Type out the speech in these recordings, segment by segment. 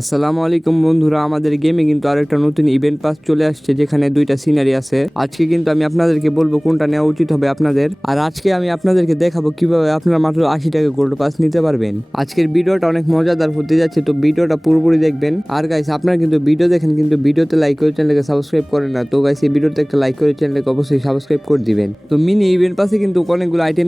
আসসালামু আলাইকুম বন্ধুরা, আমাদের গেমে কিন্তু আরেকটা নতুন ইভেন্ট পাস চলে আসছে, যেখানে দুইটা সিনারি আছে। আজকে কিন্তু আমি আপনাদেরকে বলব কোনটা নেওয়া উচিত হবে আপনাদের। আর আজকে আমি আপনাদেরকে দেখাবো কীভাবে আপনারা মাত্র আশি টাকা গোল্ড পাস নিতে পারবেন। আজকের ভিডিওটা অনেক মজাদার হতে যাচ্ছে, তো ভিডিওটা পুরোপুরি দেখবেন। আর গাইস আপনারা কিন্তু ভিডিও দেখেন, কিন্তু ভিডিওতে লাইক করে চ্যানেলকে সাবস্ক্রাইব করেন না। তো গাইস এই ভিডিওতে একটা লাইক করে চ্যানেলকে অবশ্যই সাবস্ক্রাইব করে দিবেন। তো মিনি ইভেন্ট পাসে কিন্তু অনেকগুলো আইটেম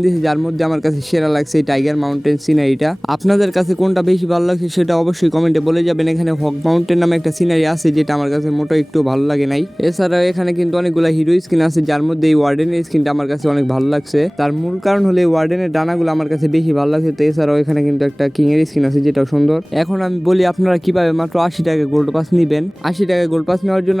দিয়েছে, যার মধ্যে আমার কাছে সেরা লাগছে এই টাইগার মাউন্টেন সিনারিটা আপনাদের কাছে কোনটা বেশি ভালো লাগছে, সেটা অবশ্যই কমেন্টে বলে যাবেন। এখানে হক মাউন্টেন নামে একটা সিনারি আছে যেটা আমার কাছে মোটো একটু ভালো লাগে নাই। এছাড়াও এখানে কিন্তু অনেকগুলো হিরো স্কিন আছে, যার মধ্যে এই ওয়ার্ডেনের স্কিনটা আমার কাছে অনেক ভালো লাগছে। তার মূল কারণ হলো এই ওয়ার্ডেনের ডানাগুলো আমার কাছে বেশি ভালো লাগছে। তো এছাড়াও এখানে কিন্তু একটা কিং এর স্কিন আছে যেটাও সুন্দর। এখন আমি বলি আপনারা কীভাবে মাত্র আশি টাকা গোল্ড পাস নিবেন। আশি টাকা গোল্ড পাস নেওয়ার জন্য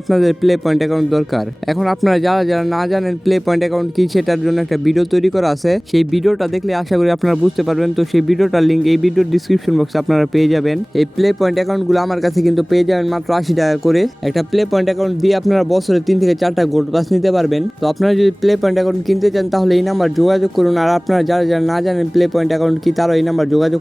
আপনাদের প্লে পয়েন্ট অ্যাকাউন্ট দরকার। এখন আপনারা যারা যারা না জানেন প্লে পয়েন্ট অ্যাকাউন্ট কি, সেটার জন্য একটা ভিডিও তৈরি করা আছে। সেই ভিডিওটা দেখলে আশা করি আপনারা বুঝতে পারবেন। তো সেই ভিডিওটার লিঙ্ক এই ভিডিওর ডিসক্রিপশন বক্সে আপনারা পেয়ে যাবেন। এই প্লে পয়েন্ট অ্যাকাউন্টগুলো আমার কাছে কিন্তু পেয়ে যাবেন মাত্র আশি টাকা করে। একটা প্লে পয়েন্ট অ্যাকাউন্ট দিয়ে আপনারা বছরে তিন থেকে চারটা গোল্ড পাস নিতে পারবেন। তো আপনারা যদি প্লে পয়েন্ট অ্যাকাউন্ট কিনতে চান, তাহলে এই নাম্বার যোগাযোগ করুন। আর আপনারা যারা যারা না জানেন প্লে পয়েন্ট অ্যাকাউন্ট কি তারা এই নাম্বার যোগাযোগ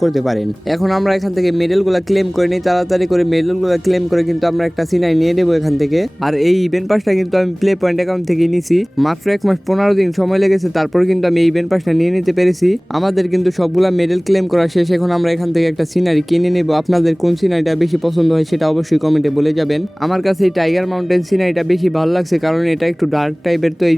করতে পারেন। এখন আমরা এখান থেকে মেডেলগুলো ক্লেম করে নিই। তাড়াতাড়ি করে মেডেলগুলো ক্লেম করে কিন্তু আমরা একটা সিনাই নিয়ে নেব এখান থেকে। আর এই ইভেন্ট পাসটা কিন্তু আমি প্লে পয়েন্ট অ্যাকাউন্ট থেকে নিছি। মাত্র এক মাস পনেরো দিন সময় লেগেছে, তারপর কিন্তু আমি এই ইভেন্ট পাসটা নিয়ে নিতে পেরেছি। আমাদের কিন্তু সবগুলা মেডেল ক্লেম করা শেষ। এখন আমরা এখান থেকে একটা সিনারি কিনে নেব। আপনাদের কোন সিনারিটা বেশি পছন্দ হয় সেটা অবশ্যই কমেন্টে বলে যাবেন। আমার কাছে এই টাইগার মাউন্টেন সিনারিটা বেশি ভালো লাগছে কারণ এটা একটু ডার্ক টাইপের তো এই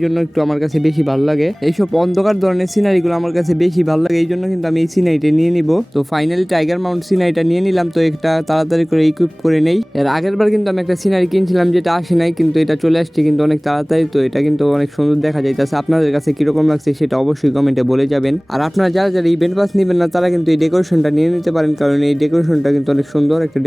জন্য একটু আমার কাছে বেশি ভালো লাগে। এইসব অন্ধকার ধরনের সিনারিগুলো আমার কাছে বেশি ভালো লাগে, এই জন্য কিন্তু আমি এই সিনারিটা নিয়ে নিব। তো ফাইনালি টাইগার মাউন্ট সিনারিটা নিয়ে নিলাম, তো একটা তাড়াতাড়ি করে ইকুইপ করে নেই। এর আগের বার কিন্তু আমি একটা সিনারি কিনছিলাম যেটা আসে নাই, কিন্তু এটা চলে আসছে কিন্তু অনেক তাড়াতাড়ি, তো এটা কিন্তু অনেক সুন্দর দেখা যায় যাইতেছে। আপনাদের কাছে কীরকম লাগছে সেটা অবশ্যই কমেন্টে বলে যাবেন। আর আপনারা যারা যারা ইভেন্ট পাস নেবেন না, তারা কিন্তু এই ডেকোরেশনটা নিয়ে নিতে পারেন, কারণ এই ডেকোরেশনটা কিন্তু অনেক সুন্দর একটা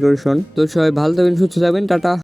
ডেকোরেশন তো সবাই ভালো থাকবেন সুস্থ থাকবেন টাটা।